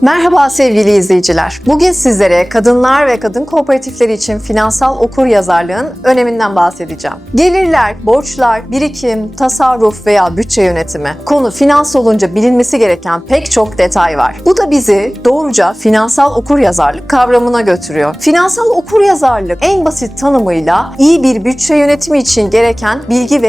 Merhaba sevgili izleyiciler. Bugün sizlere kadınlar ve kadın kooperatifleri için finansal okur yazarlığın öneminden bahsedeceğim. Gelirler, borçlar, birikim, tasarruf veya bütçe yönetimi. Konu finans olunca bilinmesi gereken pek çok detay var. Bu da bizi doğruca finansal okur yazarlık kavramına götürüyor. Finansal okur yazarlık en basit tanımıyla iyi bir bütçe yönetimi için gereken bilgi ve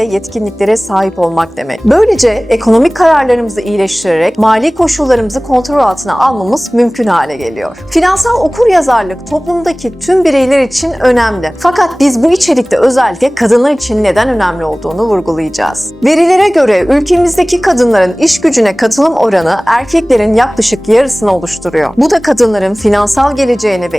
yetkinliklere sahip olmak demek. Böylece ekonomik kararlarımızı iyileştirerek mali koşullarımızı kontrol altına almamız mümkün hale geliyor. Finansal okur yazarlık toplumdaki tüm bireyler için önemli. Fakat biz bu içerikte özellikle kadınlar için neden önemli olduğunu vurgulayacağız. Verilere göre ülkemizdeki kadınların iş gücüne katılım oranı erkeklerin yaklaşık yarısını oluşturuyor. Bu da kadınların finansal geleceğini ve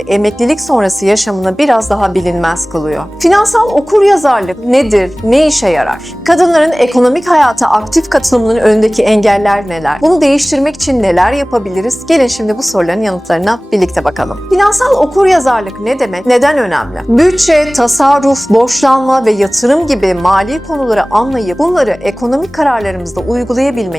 emeklilik sonrası yaşamını biraz daha bilinmez kılıyor. Finansal okur yazarlık nedir, ne işe yarar? Kadınların ekonomik hayata aktif katılımının önündeki engeller neler? Bunu değiştirmek için neler yapabiliriz? Gelin şimdi bu soruların yanıtlarına birlikte bakalım. Finansal okur yazarlık ne demek? Neden önemli? Bütçe, tasarruf, borçlanma ve yatırım gibi mali konuları anlayıp bunları ekonomik kararlarımızda uygulayabilme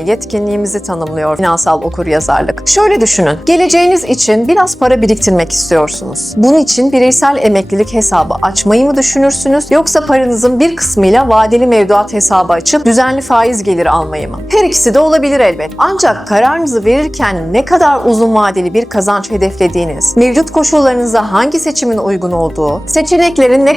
yetkinliğimizi tanımlıyor finansal okur yazarlık. Şöyle düşünün. Geleceğiniz için biraz para biriktirmek istiyorsunuz. Bunun için bireysel emeklilik hesabı açmayı mı düşünürsünüz yoksa paranızın bir kısmıyla vadeli mevduat hesabı açıp düzenli faiz geliri almayı mı? Her ikisi de olabilir elbet. Ancak kararınızı verirken ne kadar uzun vadeli bir kazanç hedeflediğiniz, mevcut koşullarınıza hangi seçimin uygun olduğu, seçeneklerin ne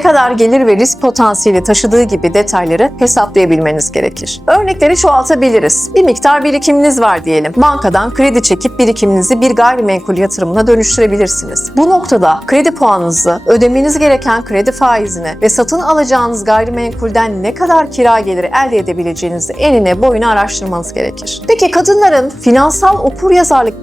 kadar gelir ve risk potansiyeli taşıdığı gibi detayları hesaplayabilmeniz gerekir. Örnekleri çoğaltabiliriz. Bir miktar birikiminiz var diyelim. Bankadan kredi çekip birikiminizi bir gayrimenkul yatırımına dönüştürebilirsiniz. Bu noktada kredi puanınızı, ödemeniz gereken kredi faizini ve satın alacağınız gayrimenkulden ne kadar kira geliri elde edebileceğinizi enine boyuna araştırmanız gerekir. Peki kadınların finansal okur yazarlık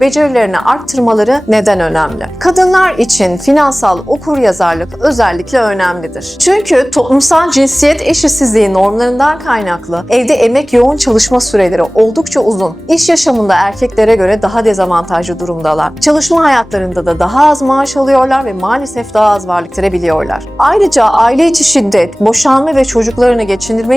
becerilerini arttırmaları neden önemli? Kadınlar için finansal okur yazarlık özellikle önemlidir. Çünkü toplumsal cinsiyet eşitsizliği normlarından kaynaklı evde emek yoğun çalışma süreleri oldukça uzun. İş yaşamında erkeklere göre daha dezavantajlı durumdalar. Çalışma hayatlarında da daha az maaş alıyorlar ve maalesef daha az varlıktırabiliyorlar. Ayrıca aile içi şiddet, boşanma ve çocuklarını geçindirme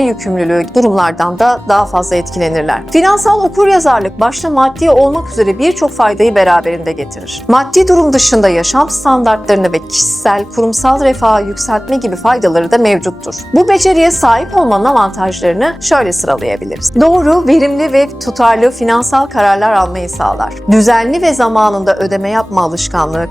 yükümlülüğü durumlardan da daha fazla etkilenirler. Finansal okuryazarlık başta maddi olmak üzere birçok faydayı beraberinde getirir. Maddi durum dışında yaşam standartlarını ve kişisel, kurumsal refahı yükseltme gibi faydaları da mevcuttur. Bu beceriye sahip olmanın avantajlarını şöyle sıralayabiliriz. Doğru, verimli ve tutarlı finansal kararlar almayı sağlar. Düzenli ve zamanında ödeme yapma alışkanlığı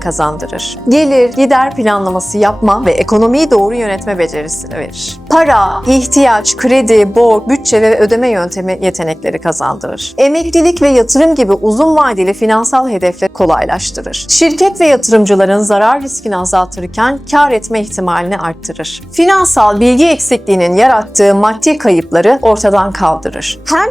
kazandırır. Gelir, gider planlaması yapma ve ekonomiyi doğru yönetme becerisini verir. Para, ihtiyaç, kredi, borç, bütçe ve ödeme yöntemi yetenekleri kazandırır. Emeklilik ve yatırım gibi uzun vadeli finansal hedefleri kolaylaştırır. Şirket ve yatırımcıların zarar riskini azaltırken kar etme ihtimalini arttırır. Finansal bilgi eksikliğinin yarattığı maddi kayıpları ortadan kaldırır. Hem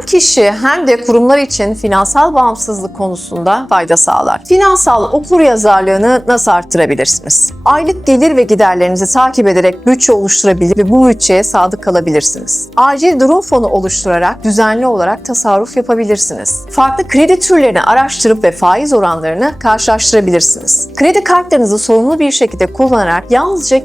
kişi hem de kurumlar için finansal bağımsızlık konusunda fayda sağlar. Finansal okur yazarlığını nasıl arttırabilirsiniz? Aylık gelir ve giderlerinizi takip ederek bütçe oluşturabilir ve bu bütçeye sadık kalabilirsiniz. Acil durum fonu oluşturarak düzenli olarak tasarruf yapabilirsiniz. Farklı kredi türlerini araştırıp ve faiz oranlarını karşılaştırabilirsiniz. Kredi kartlarınızı sorumlu bir şekilde kullanarak yalnızca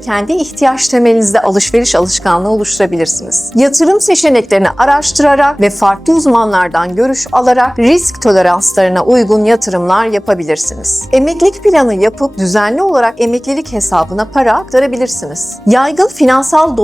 kendi ihtiyaç temelinizde alışveriş alışkanlığı oluşturabilirsiniz. Yatırım seçeneklerini araştırarak ve farklı uzmanlardan görüş alarak risk toleranslarına uygun yatırımlar yapabilirsiniz. Emeklilik planı yapıp düzenli olarak emeklilik hesabına para aktarabilirsiniz. Yaygın finansal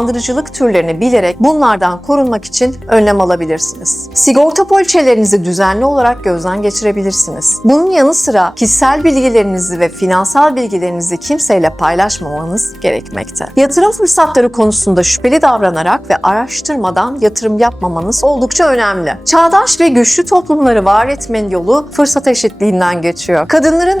dolandırıcılık türlerini bilerek bunlardan korunmak için önlem alabilirsiniz. Sigorta poliçelerinizi düzenli olarak gözden geçirebilirsiniz. Bunun yanı sıra kişisel bilgilerinizi ve finansal bilgilerinizi kimseyle paylaşmamanız gerekmekte. Yatırım fırsatları konusunda şüpheli davranarak ve araştırmadan yatırım yapmamanız oldukça önemli. Çağdaş ve güçlü toplumları var etmenin yolu fırsat eşitliğinden geçiyor. Kadınların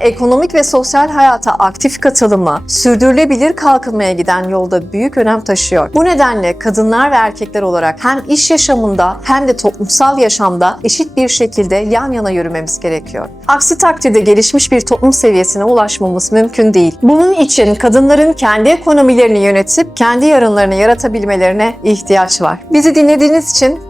ekonomik ve sosyal hayata aktif katılımı, sürdürülebilir kalkınmaya giden yolda büyük önem taşıyor. Bu nedenle kadınlar ve erkekler olarak hem iş yaşamında hem de toplumsal yaşamda eşit bir şekilde yan yana yürümemiz gerekiyor. Aksi takdirde gelişmiş bir toplum seviyesine ulaşmamız mümkün değil. Bunun için kadınların kendi ekonomilerini yönetip kendi yarınlarını yaratabilmelerine ihtiyaç var. Bizi dinlediğiniz için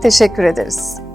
teşekkür ederiz.